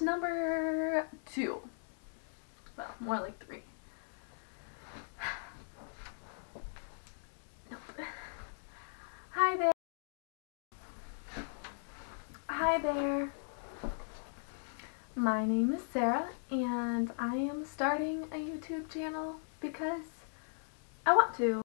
number two. Well, more like three. Nope. Hi there. Hi there. My name is Sarah and I am starting a YouTube channel because I want to.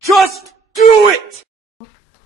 Just do it!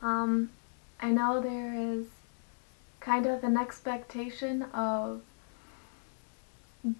Um, I know there is kind of an expectation of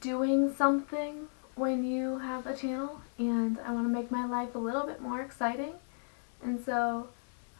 doing something when you have a channel and I want to make my life a little bit more exciting and so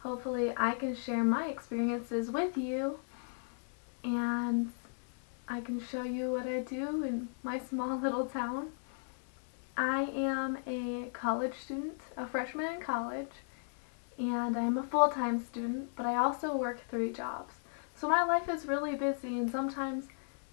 hopefully I can share my experiences with you and I can show you what I do in my small little town. I am a college student, a freshman in college, and I'm a full-time student, but I also work three jobs. So my life is really busy and sometimes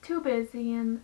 too busy and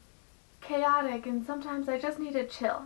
chaotic and sometimes I just need to chill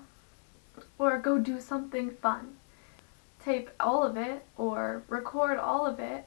or go do something fun. Tape all of it or record all of it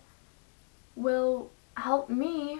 will help me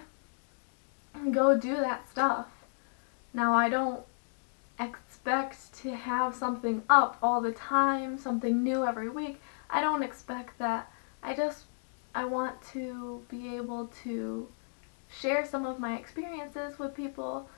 go do that stuff. Now I don't expect to have something up all the time, something new every week. I don't expect that. I just, I want to be able to share some of my experiences with people.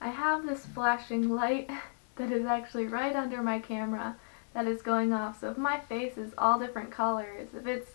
I have this flashing light that is actually right under my camera that is going off. So if my face is all different colors, if it's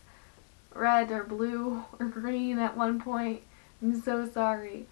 red or blue or green at one point, I'm so sorry.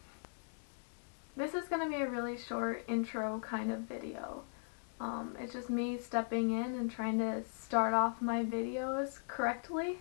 This is going to be a really short intro kind of video. Um, it's just me stepping in and trying to start off my videos correctly.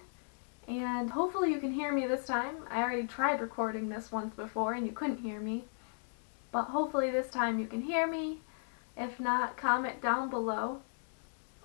And hopefully you can hear me this time. I already tried recording this once before and you couldn't hear me. But hopefully this time you can hear me. If not, comment down below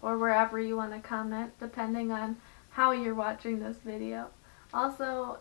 or wherever you want to comment depending on how you're watching this video. Also,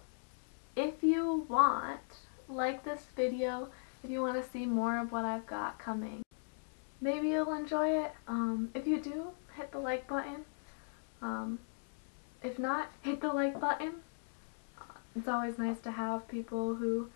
if you want, like this video if you want to see more of what I've got coming. Maybe you'll enjoy it. Um, if you do, hit the like button. Not, hit the like button. It's always nice to have people who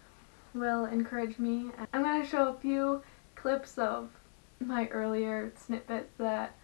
will encourage me. I'm going to show a few clips of my earlier snippets that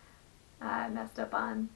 I messed up on.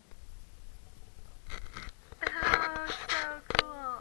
So cool.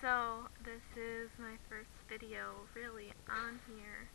So, this is my first video really on here.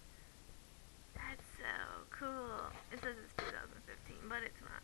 That's so cool. It says it's 2015, but it's not.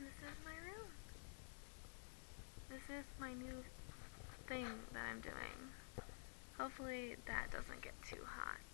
This is my room. This is my new thing that I'm doing. Hopefully that doesn't get too hot.